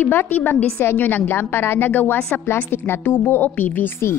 Iba't ibang disenyo ng lampara na gawa sa plastik na tubo o PVC.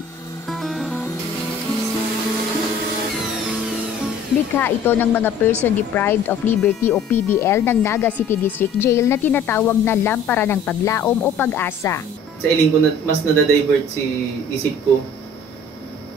Likha ito ng mga person deprived of liberty o PDL ng Naga City District Jail na tinatawag na lampara ng paglaom o pag-asa. Sa iling ko, na, mas nadadivert si isip ko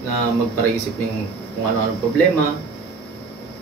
na magparaisip ng kung ano-ano problema.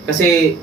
Kasi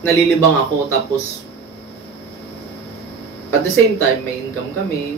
nalilibang ako tapos at the same time may income kami,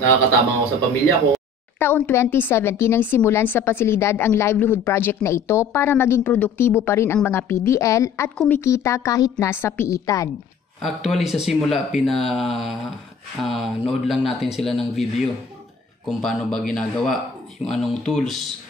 nakakatabang ako sa pamilya ko. Taon 2017 nang simulan sa pasilidad ang livelihood project na ito para maging produktibo pa rin ang mga PDL at kumikita kahit nasa piitan. Actually sa simula pina uh, nood lang natin sila ng video kung paano ba ginagawa, yung anong tools.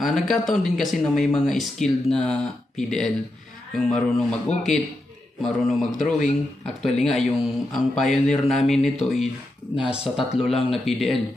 Uh, nagkataon din kasi na may mga skilled na PDL, yung marunong mag-ukit, marunong mag-drawing. Actually nga, yung, ang pioneer namin nito ay nasa tatlo lang na PDL.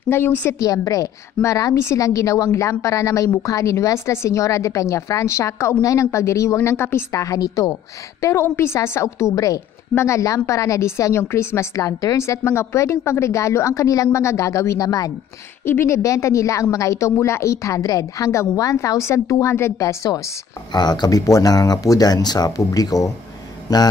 Ngayong Setyembre, marami silang ginawang lampara na may mukha ni Nuestra Señora de Peña Francia kaugnay ng pagdiriwang ng kapistahan nito. Pero umpisa sa Oktubre, mga lampara na disenyong Christmas lanterns at mga pwedeng pangregalo ang kanilang mga gagawin naman. Ibinebenta nila ang mga ito mula 800 hanggang 1,200 pesos. Uh, kami po nangangapudan sa publiko na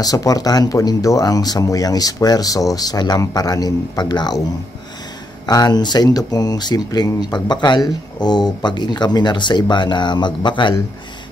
suportahan po nindo ang samuyang espuerso sa lampara nin paglaom. An sa indo pong simpleng pagbakal o pag-incaminar sa iba na magbakal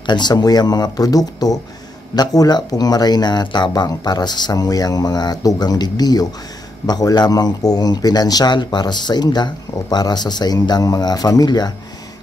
kan samuyang mga produkto dakula pong maray na tabang para sa samuyang mga tugang digdiyo. Bako lamang pong pinansyal para sa sainda o para sa saindang mga familya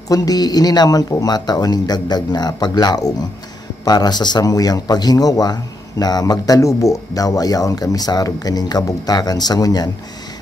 kundi ininaman po mataoning dagdag na paglaom. Para sa samuyang paghingawa na magtalubo dawa yaon kami sa arog kaning kabugtakan sa ngunyan.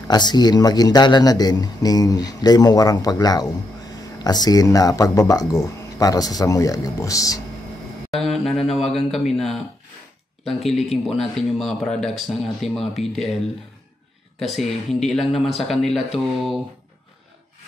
Asin magindala na din ning day mawarang paglaom. Asin na pagbabago para sa samuya gabos nananawagan kami na tangkiliking po natin yung mga products ng ating mga PDL kasi hindi lang naman sa kanila to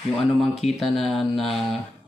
yung anumang kita na, na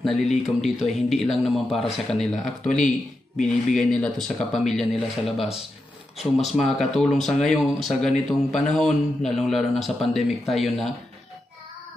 nalilikom dito ay hindi lang naman para sa kanila. Actually, binibigay nila to sa kapamilya nila sa labas. So mas makakatulong sa ngayon sa ganitong panahon, lalong-lalo na sa pandemic tayo na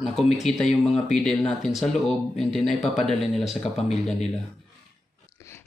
na kumikita yung mga PDL natin sa loob and then ay papadala nila sa kapamilya nila.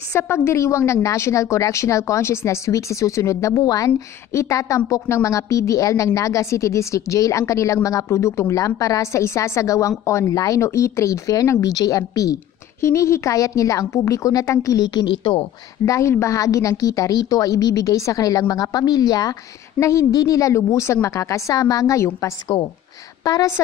Sa pagdiriwang ng National Correctional Consciousness Week sa susunod na buwan, itatampok ng mga PDL ng Naga City District Jail ang kanilang mga produktong lampara sa isasagawang online o e-trade fair ng BJMP. Hinihikayat nila ang publiko na tangkilikin ito dahil bahagi ng kita rito ay ibibigay sa kanilang mga pamilya na hindi nila lubusang makakasama ngayong Pasko. Para sa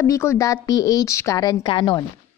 Bicol.ph, Karen Canon.